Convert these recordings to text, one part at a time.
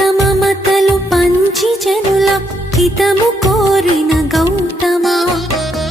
మమతలు పంచి జనుల హితము కోరిన గౌతమ.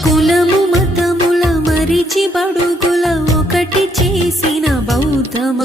కులము మతముల మరిచి బడుగుల ఒకటి చేసిన బౌద్ధమ.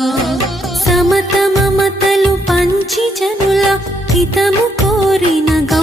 సమత మమతలు పంచి జనుల హితము కోరిన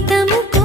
సమత